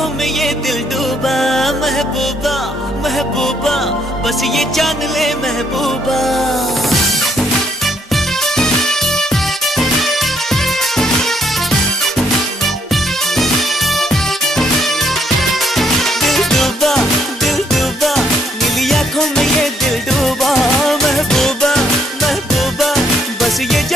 आँखों में ये दिल डूबा महबूबा महबूबा बस ये जान ले महबूबा।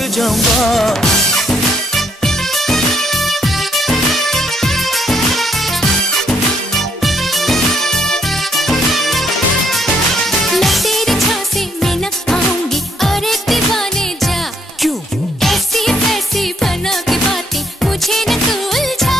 रे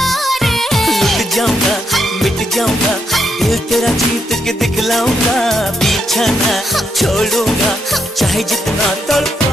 लुट जाऊँगा मिट जाऊँगा दिल तेरा जीत के दिखलाऊँगा। पीछा ना छोड़ूँगा चाहे जितना तड़पा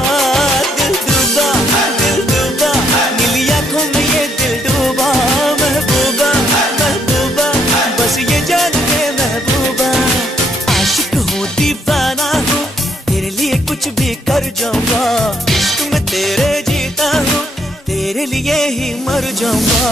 भी कर जाऊँगा। इश्क में तेरे जीता हूँ तेरे लिए ही मर जाऊँगा।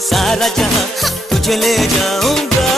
सारा जहाँ तुझे ले जाऊँगा।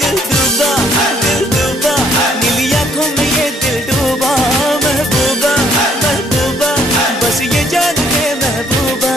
दिल डूबा दिल डूबा। नीली आँखों में ये दिल डूबा, महबूबा महबूबा। बस ये जान ले महबूबा।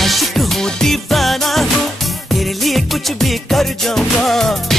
आशिक हूँ, दीवाना हूँ, तेरे लिए कुछ भी कर जाऊँगा।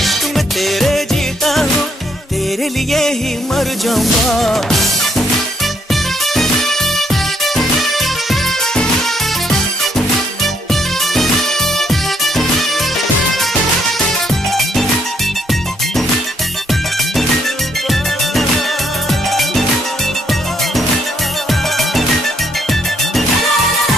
इश्क में तेरे जीता हूँ, तेरे लिए ही मर जाऊँगा।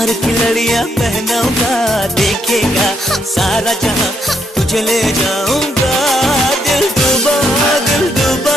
प्यार की लड़ियाँ पहनाऊँगा, देखेगा सारा जहाँ। तुझे ले जाऊँगा, दिल डूबा दिल डूबा।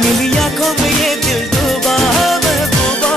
नीली आँखों में ये दिल डूबा, महबूबा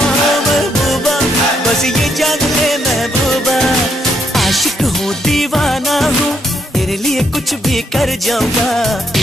महबूबा। बस ये जान ले महबूबा। आशिक हूँ दीवाना हूँ, तेरे लिए कुछ भी कर जाऊँगा।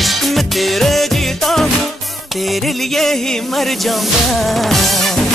इश्क में तेरे जीता हूँ, तेरे लिए ही मर जाऊँगा।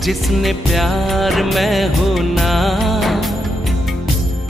जिसने प्यार में हो ना।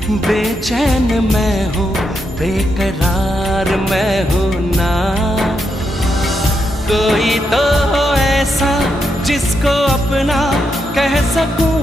बेचैन मैं हो, बेकरार मैं हो ना। कोई तो हो ऐसा जिसको अपना कह सकूँ।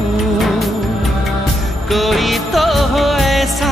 कोई तो हो ऐसा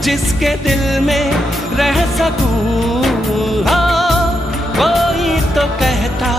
जिसके दिल में रह सकूँ। हाँ कोई तो कहता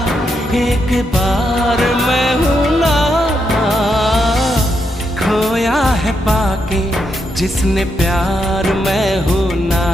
एक बार मैं हूँ ना। खोया है पाके, जिसने प्यार मैं हूँ ना।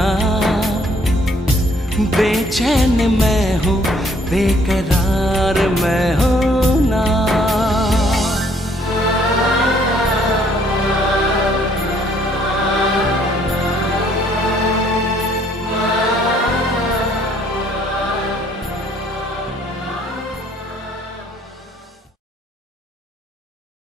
बेचैन मैं हूँ, बेकरार मैं हूँ